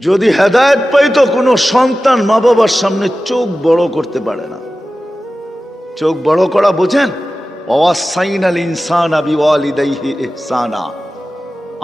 যদি হেদায়ত পাইতো কোনো সন্তান মা বাবার সামনে চোখ বড় করতে পারে না। চোখ বড় করা বোঝেন?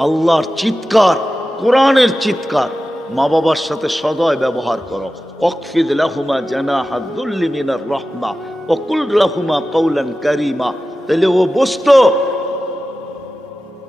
আল্লাহর চিৎকার, কোরআনের চিৎকার মা বাবার সাথে সদয় ব্যবহার করো। অকফিদ লাহুমা জানা হাদুল্লি মিনার রহমা অকুল লাহুমা কৌলান কারিমা। তাহলে ও বুঝতো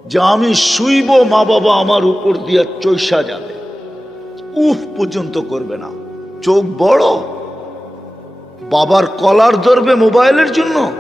যে আমি শুইব মা বাবা আমার উপর দিয়ে চৈসা যাবে। উফ পর্যন্ত করবে না। চোখ বড়। বাবার কলার ধরবে মোবাইলের জন্য।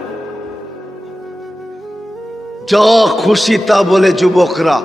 যা খুশি তা বলে যুবকরা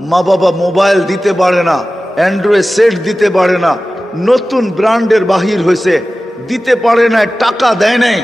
মা বাবা মোবাইল দিতে পারে না, অ্যান্ড্রয়েড সেট দিতে পারে না, নতুন ব্র্যান্ডের বাহির হয়েছে, দিতে পারে না, টাকা দেয় নাই।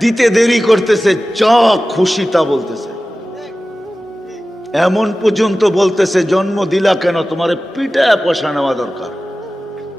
দিতে দেরি করতেছে, যা খুশি তা বলতেছে। এমন পর্যন্ত বলতেছে, জন্ম দিলা কেন? তোমার পিটায় পয়সা নেওয়া দরকার।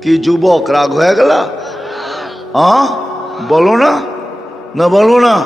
কি যুবক, রাগ হয়ে গেল? আ বলো না? না বলো না?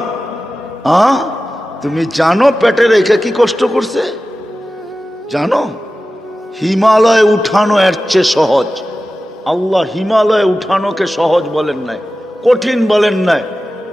আ তুমি জানো পেটে রেখে কি কষ্ট করছে? জানো? হিমালয় উঠানো এর চেয়ে সহজ। আল্লাহ হিমালয়ে উঠানোকে সহজ বলেন নাই, কঠিন বলেন নাই।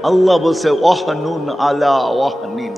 আল্লাহ বলছে, ওয়াহনুন আলা ওয়াহনিন।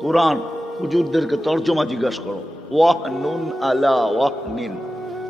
কোরআন হুজুরদেরকে তর্জমা জিজ্ঞাসা করো। ওয়াহনুন আলা ওয়াহনিন।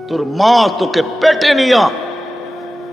তোর মা তোকে পেটে নিয়া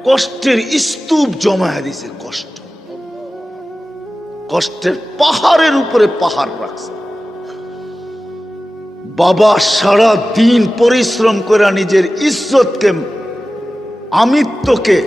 কষ্টের স্তূপ জমায় দিছে কষ্ট। কষ্টের পাহাড়ের উপরে পাহাড় রাখছে। বাবা সারা দিন পরিশ্রম করে নিজের ইজ্জতকে, আমিত্বকে,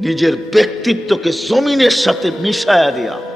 নিজের ব্যক্তিত্বকে জমিনের সাথে মিশায়া দিয়া